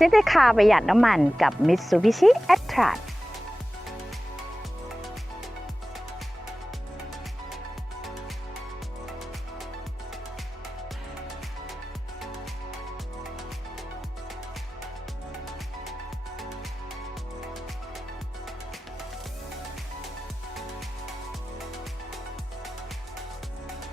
ซิตี้คาร์ประหยัดน้ำมันกับ Mitsubishi a t t r a ท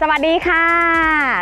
สวัสดีค่ะ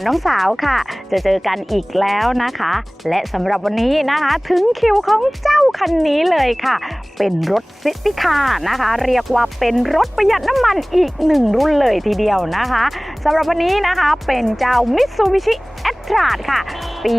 น้องสาวค่ะ จะเจอกันอีกแล้วนะคะ และสำหรับวันนี้นะคะ ถึงคิวของเจ้าคันนี้เลยค่ะ เป็นรถซิตี้คานะคะ เรียกว่าเป็นรถประหยัดน้ำมันอีกหนึ่งรุ่นเลยทีเดียวนะคะสำหรับวันนี้นะคะเป็นเจ้า Mitsubishi a t r a ค่ะ ปี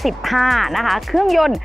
2015 นะคะ เครื่องยนต์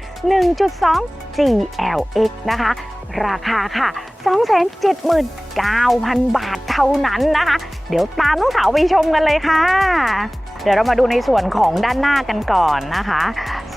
1.2 GLX นะคะ ราคาค่ะ 279,000 บาทเท่านั้นนะคะ เดี๋ยวตามน้องสาวไปชมกันเลยค่ะ เดี๋ยวเรามาดูในส่วนของด้านหน้ากันก่อนนะคะ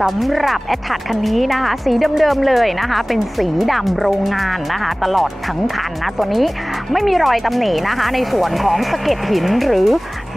สำหรับแอดทัดคันนี้นะคะ สีเดิมๆเลยนะคะ เป็นสีดำโรงงานนะคะ ตลอดทั้งคันนะ ตัวนี้ไม่มีรอยตำหนินะคะ ในส่วนของสะเก็ดหินหรือ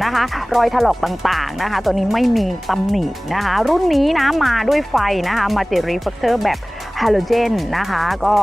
นะคะ รอยถลอกต่างๆนะคะ ตัวนี้ไม่มีตำหนินะคะ รุ่นนี้นะมาด้วยไฟนะคะมาติรีเฟกเตอร์แบบฮาโลเจนนะคะ ก็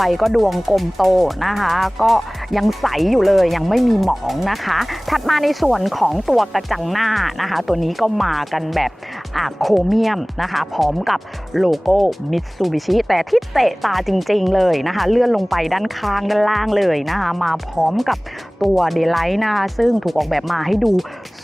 ไฟก็ดวงกลมโตนะคะ ก็ยังใสอยู่เลยยังไม่มีหมองนะคะ ถัดมาในส่วนของตัวกระจังหน้านะคะ ตัวนี้ก็มากันแบบอะโครเมียมนะคะ พร้อมกับโลโก้มิตซูบิชิแต่ที่เตะตาจริงๆเลยนะคะ เลื่อนลงไปด้านข้างด้านล่างเลยนะคะ มาพร้อมกับตัวเดลไลท์นะคะซึ่งถูกออกแบบมาให้ดู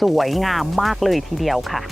สวยงามมากเลยทีเดียวค่ะ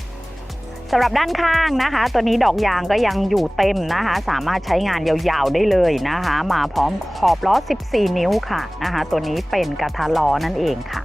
สำหรับด้านข้างนะคะ ตัวนี้ดอกยางก็ยังอยู่เต็มนะคะ สามารถใช้งานยาวๆได้เลยนะคะ มาพร้อมขอบล้อ 14 นิ้วค่ะนะคะ ตัวนี้เป็นกระทะล้อนั่นเองค่ะ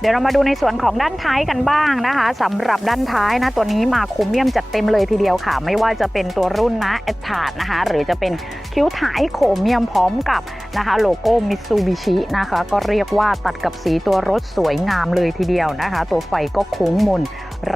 เดี๋ยวเรามาดูในส่วนของด้านท้ายกันบ้างนะคะสำหรับด้านท้ายนะตัวนี้มาโครเมี่ยมจัดเต็มเลยทีเดียวค่ะ ไม่ว่าจะเป็นตัวรุ่นนะแอดทาดนะคะ หรือจะเป็นคิ้วท้ายโครเมียมพร้อมกับนะคะโลโก้มิตซูบิชินะคะ ก็เรียกว่าตัดกับสีตัวรถสวยงามเลยทีเดียวนะคะ ตัวไฟก็โค้งมน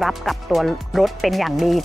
รับกับตัวรถเป็นอย่างดี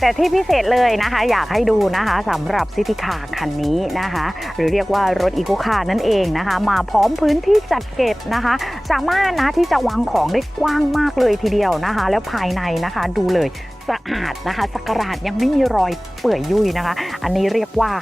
แต่ที่พิเศษเลยนะคะ อยากให้ดูนะคะสำหรับซิตี้คาคันนี้นะคะ หรือเรียกว่ารถอีโคคานั่นเองนะคะ มาพร้อมพื้นที่จัดเก็บนะคะ สามารถนะที่จะวางของได้กว้างมากเลยทีเดียวนะคะ แล้วภายในนะคะดูเลยสะอาดนะคะสกราดยังไม่มีรอยเปื่อยยุ่ยนะคะ อันนี้เรียกว่า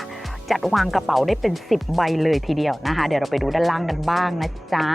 จัดวางกระเป๋าได้เป็น 10 ใบเลยทีเดียวนะคะ เดี๋ยวเราไปดูด้านล่างกันบ้างนะจ๊ะ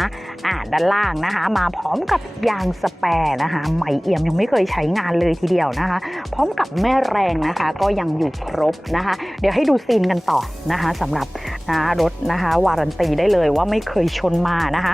อ่าด้านล่างนะคะ มาพร้อมกับยางสแปร์นะคะไหมเอี่ยมยังไม่เคยใช้งานเลยทีเดียวนะคะ พร้อมกับแม่แรงนะคะ ก็ยังอยู่ครบนะคะ เดี๋ยวให้ดูซีนกันต่อนะคะสำหรับนะรถนะคะ วารันตีได้เลยว่าไม่เคยชนมานะคะ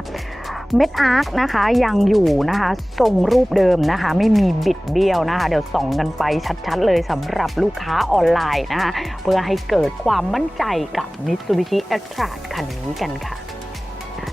เม็ดอาร์คนะคะยังอยู่นะคะทรงรูปเดิมนะคะ ไม่มีบิดเบี้ยวนะคะ เดี๋ยวส่องกันไปชัดๆเลยสำหรับลูกค้าออนไลน์นะคะ เพื่อให้เกิดความมั่นใจกับ Mitsubishi a t r a คันนี้กันค่ะ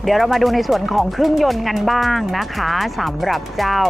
เดี๋ยวเรามาดูในส่วนของเครื่องยนต์กันบ้างนะคะสำหรับเจ้า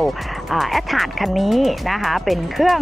แอตทาดคันนี้นะคะ เป็นเครื่อง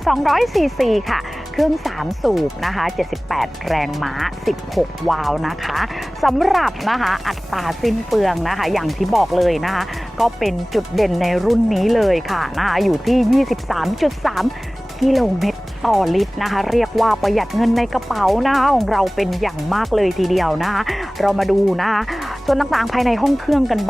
1,200ซีซีค่ะ เครื่อง 3 สูบนะคะ 78 แรงม้า 16 วาล์วนะคะสำหรับนะคะอัตราสิ้นเปลืองนะคะ อย่างที่บอกเลยนะคะ ก็เป็นจุดเด่นในรุ่นนี้เลยค่ะนะคะอยู่ที่ 23.3 กิโลเม ต่อลิตรนะคะ เรียกว่าประหยัดเงินในกระเป๋านะคะของเราเป็นอย่างมากเลยทีเดียวนะคะเรามาดูนะคะส่วนต่างๆภายในห้องเครื่องกัน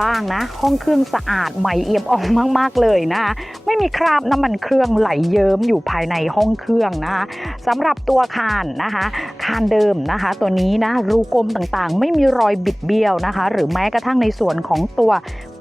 บ้างนะ ห้องเครื่องสะอาดใหม่เอี่ยมอ่องมาก ๆเลยนะคะไม่มีคราบน้ำมันเครื่องไหลเยิ้มอยู่ภายในห้องเครื่องนะคะสำหรับตัวคานนะคะคานเดิมนะคะ ตัวนี้นะรูกลมต่างๆ ไม่มีรอยบิดเบี้ยวนะคะ หรือแม้กระทั่งในส่วนของตัว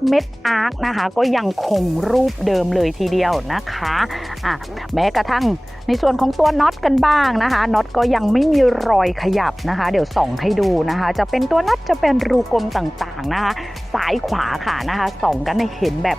เม็ดอาร์คนะคะ ก็ยังคงรูปเดิมเลยทีเดียวนะคะอะแม้กระทั่งในส่วนของตัวน็อตกันบ้างนะคะน็อตก็ยังไม่มีรอยขยับนะคะ เดี๋ยวส่องให้ดูนะคะ จะเป็นตัวน็อตจะเป็นรูกลมต่างๆนะคะ ซ้ายขวาค่ะนะคะส่องกันให้เห็นแบบ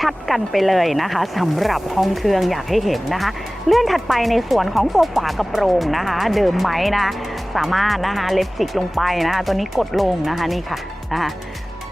ชัดๆกันไปเลยนะคะสำหรับห้องเครื่องอยากให้เห็นนะคะ เลื่อนถัดไปในส่วนของตัวฝากระโปรงนะคะ เดิมไหมนะ สามารถนะคะเล็บจิกลงไปนะคะ ตัวนี้กดลงนะคะนี่ค่ะนะคะ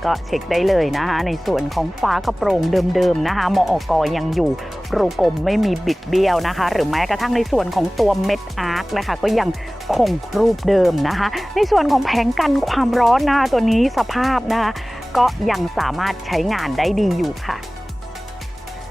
ก็เช็คได้เลยนะคะ ในส่วนของฝากระโปรงเดิมๆนะคะมออกอยังอยู่รูกลมไม่มีบิดเบี้ยวนะคะ หรือแม้กระทั่งในส่วนของตัวเม็ดอาร์คนะคะ ก็ยังคงรูปเดิมนะคะ ในส่วนของแผงกันความร้อนนะคะตัวนี้สภาพนะคะก็ยังสามารถใช้งานได้ดีอยู่ค่ะ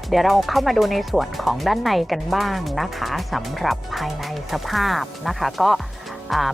เดี๋ยวเราเข้ามาดูในส่วนของด้านในกันบ้างนะคะสำหรับภายในสภาพนะคะ ก็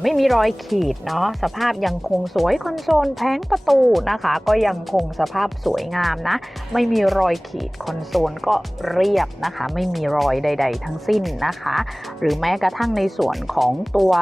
ไม่มีรอยขีดเนาะสภาพยังคงสวยคอนโซลแผงประตูนะคะ ก็ยังคงสภาพสวยงามนะ ไม่มีรอยขีดคอนโซลก็เรียบนะคะ ไม่มีรอยใด ๆ ทั้งสิ้นนะคะ หรือแม้กระทั่งในส่วนของตัว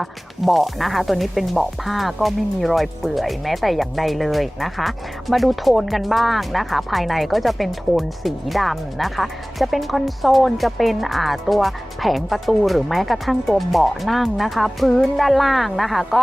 เบาะนะคะ ตัวนี้เป็นเบาะผ้าก็ไม่มีรอยเปื่อยแม้แต่อย่างใดเลยนะคะ มาดูโทนกันบ้างนะคะ ภายในก็จะเป็นโทนสีดำนะคะ จะเป็นคอนโซลจะเป็นอ่าตัวแผงประตูหรือแม้กระทั่งตัวเบาะนั่งนะคะ พื้นด้านล่างนะคะ ก็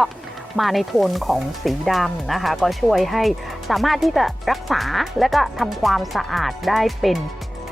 มาในโทนของสีดำนะคะ ก็ช่วยให้สามารถที่จะรักษาและก็ทำความสะอาดได้เป็น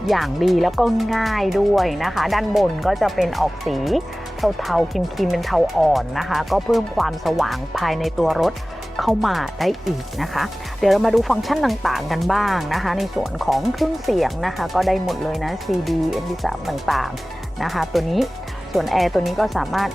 อย่างดีแล้วก็ง่ายด้วยนะคะ ด้านบนก็จะเป็นออกสีเทาๆครีมๆเป็นเทาอ่อนนะคะ ก็เพิ่มความสว่างภายในตัวรถเข้ามาได้อีกนะคะ เดี๋ยวเรามาดูฟังก์ชันต่างๆกันบ้างนะคะ ในส่วนของเครื่องเสียงนะคะ ก็ได้หมดเลยนะ CD MP3 ต่างๆนะคะ ตัวนี้ส่วนแอร์ตัวนี้ก็สามารถ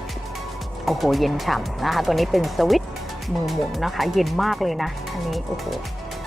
โอ้โหเย็นฉ่ำนะคะ ตัวนี้เป็นสวิตช์มือหมุนนะคะ เย็นมากเลยนะ อันนี้โอ้โห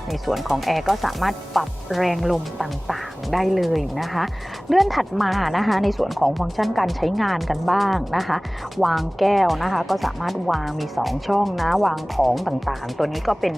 ในส่วนของแอร์ก็สามารถปรับแรงลมต่างๆได้เลยนะคะ เลื่อนถัดมานะคะ ในส่วนของฟังก์ชันการใช้งานกันบ้างนะคะ วางแก้วนะคะ ก็สามารถวางมี 2 ช่องนะ วางของต่างๆ ตัวนี้ก็เป็น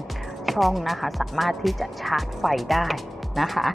ช่องนะคะ สามารถที่จะชาร์จไฟได้นะคะ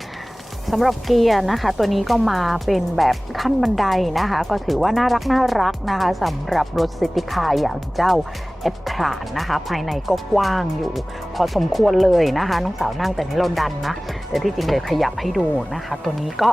สำหรับเกียร์นะคะ ตัวนี้ก็มาเป็นแบบขั้นบันไดนะคะ ก็ถือว่าน่ารักน่ารักนะคะสำหรับรถซิติคาอย่างเจ้าแอดทรานนะคะ ภายในก็กว้างอยู่ พอสมควรเลยนะคะ น้องสาวนั่งแต่นี้เราดันนะ แต่ที่จริงเดี๋ยวขยับให้ดูนะคะ ตัวนี้ก็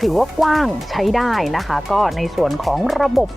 ถือว่ากว้างใช้ได้นะคะ ก็ในส่วนของระบบ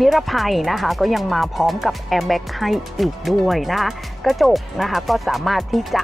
นิรภัยนะคะ ก็ยังมาพร้อมกับแอร์แบ็กให้อีกด้วยนะคะ กระจกนะคะก็สามารถที่จะ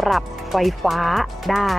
ปรับไฟฟ้าได้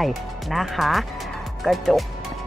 นะคะ กระจก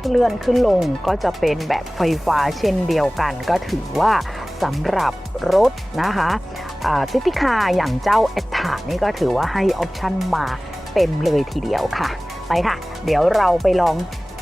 เลื่อนขึ้นลงก็จะเป็นแบบไฟฟ้าเช่นเดียวกัน ก็ถือว่าสำหรับรถนะคะซิติคาอย่างเจ้าแอ t ทานี่ก็ถือว่าให้ออปชั่นมาเต็มเลยทีเดียวค่ะ ไปค่ะ เดี๋ยวเราไปลอง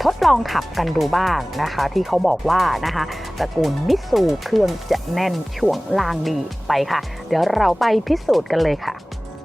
ทดลองขับกันดูบ้างนะคะ ที่เขาบอกว่านะคะตระกูลมิสูเครื่องจะแน่นช่วงล่างดีไปค่ะ เดี๋ยวเราไปพิสูจน์กันเลยค่ะ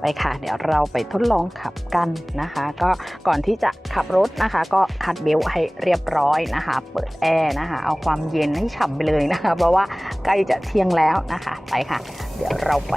ไปค่ะ เดี๋ยวเราไปทดลองขับกันนะคะ ก็ก่อนที่จะขับรถนะคะ ก็คัดเบลให้เรียบร้อยนะคะ เปิดแอร์นะคะ เอาความเย็นให้ฉ่ำไปเลยนะคะ เพราะว่าใกล้จะเที่ยงแล้วนะคะ ไปค่ะ เดี๋ยวเราไป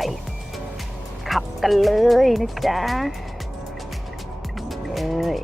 ขับกันเลยนะจ๊ะเลย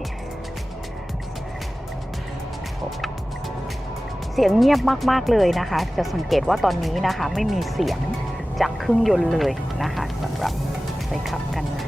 เสียงเงียบมาก ๆ เลยนะคะ จะสังเกตว่าตอนนี้นะคะ ไม่มีเสียงจากเครื่องยนต์เลยนะคะ ไปขับกันนะ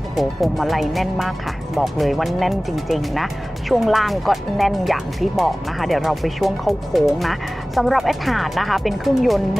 โอ้โหพวงมาลัยแน่นมากค่ะ บอกเลยว่าแน่นจริง ๆ นะ ช่วงล่างก็แน่นอย่างที่บอกนะคะ เดี๋ยวเราไปช่วงเข้าโค้งนะสำหรับแอทาดนะคะ เป็นเครื่องยนต์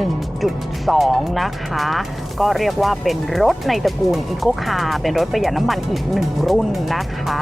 1.2 นะคะ ก็เรียกว่าเป็นรถในตระกูลอีโ c คาเป็นรถประหยัดน้ำมันอีกหนึ่งรุ่นนะคะ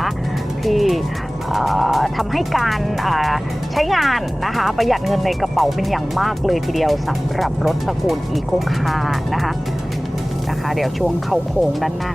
ที่ ทำให้การใช้งานนะคะประหยัดเงินในกระเป๋าเป็นอย่างมากเลยทีเดียวสำหรับรถตระกูลอีโ c คานะคะนะคะ เดี๋ยวช่วงเข้าโค้งด้านหน้า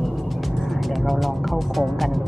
นี่เดี๋ยวเราลองเข้าโค้งกันดู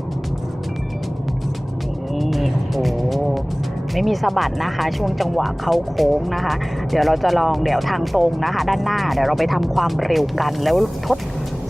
นี่โอ้โหไม่มีสะบัดนะคะ ช่วงจังหวะเข้าโค้งนะคะ เดี๋ยวเราจะลองเดี๋ยวทางตรงนะคะ ด้านหน้า เดี๋ยวเราไปทำความเร็วกันแล้วทด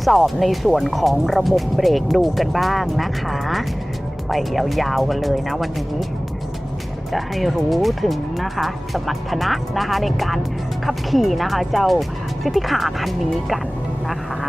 สอบในส่วนของระบบเบรกดูกันบ้างนะคะ ไปยาวๆกันเลยนะวันนี้ จะให้รู้ถึงนะคะ สมรรถนะนะคะในการขับขี่นะคะ เจ้าซิติขาคันนี้กันนะคะ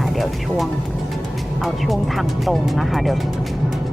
ะเดี๋ยวช่วงเอาช่วงทางตรงนะคะ เดี๋ยว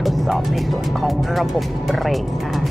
ทดสอบในส่วนของระบบเบรกนะคะ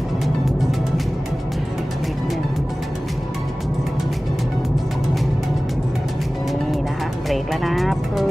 กแล้วนะพึ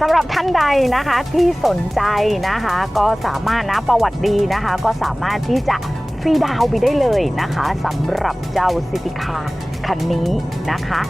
สำหรับท่านใดนะคะที่สนใจนะคะ ก็สามารถนะประวัติดีนะคะ ก็สามารถที่จะฟรีดาวน์ไปได้เลยนะคะสำหรับเจ้าซิติคาคันนี้นะคะ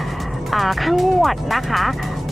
ข้างงวดนะคะ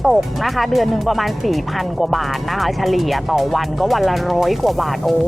ตกนะคะเดือนหนึ่งประมาณ 4,000 กว่าบาทนะคะ เฉลี่ยต่อวันก็วันละร้อยกว่าบาทโอ้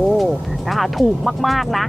นะคะ ถูกมากๆนะ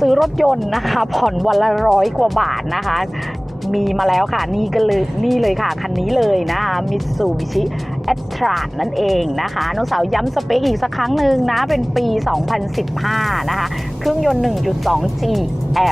ซื้อรถยนต์นะคะ ผ่อนวันละร้อยกว่าบาทนะคะ มีมาแล้วค่ะ นี่ก็เลยนี่เลยค่ะ คันนี้เลยนะคะมิตซูบิชิแอตราดนั่นเองนะคะ น้องสาวย้ำสเปคอีกสักครั้งหนึ่งนะ เป็นปี 2015 นะคะ เครื่องยนต์ 1.2G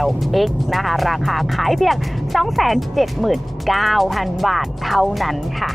LX นะคะ ราคาขายเพียง 279,000 บาทเท่านั้นค่ะ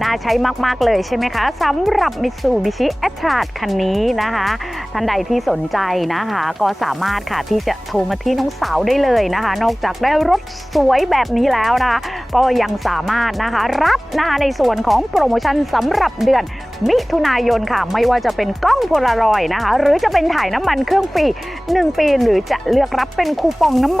น่าใช้มาก ๆ เลยใช่ไหมคะสำหรับ Mitsubishi a t t r a คันนี้นะคะ ท่านใดที่สนใจนะคะ ก็สามารถค่ะที่จะโทรมาที่น้องสาวได้เลยนะคะ นอกจากได้รถสวยแบบนี้แล้วนะคะ ก็ยังสามารถนะคะรับนะคะในส่วนของโปรโมชั่นสำหรับเดือนมิถุนายนค่ะ ไม่ว่าจะเป็นกล้องโพลารอยนะคะ หรือจะเป็นถ่ายน้ำมันเครื่องฟรี 1 ปี หรือจะเลือกรับเป็นคูปองน้ำ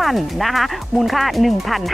มันนะคะ มูลค่า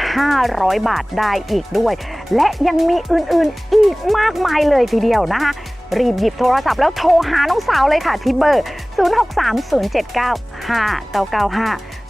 1,500 บาทได้อีกด้วย และยังมีอื่นๆอีกมากมายเลยทีเดียวนะคะ รีบหยิบโทรศัพท์แล้วโทรหาน้องสาวเลยค่ะที่เบอร์ 0630795995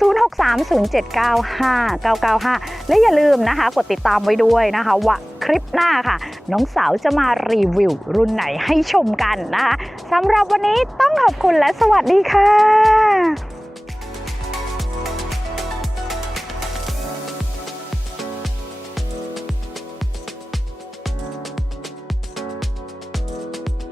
0630795995 และอย่าลืมนะคะ กดติดตามไว้ด้วยนะคะว่าคลิปหน้าค่ะ น้องสาวจะมารีวิว รุ่นไหนให้ชมกันนะคะสำหรับวันนี้ต้องขอบคุณและสวัสดีค่ะ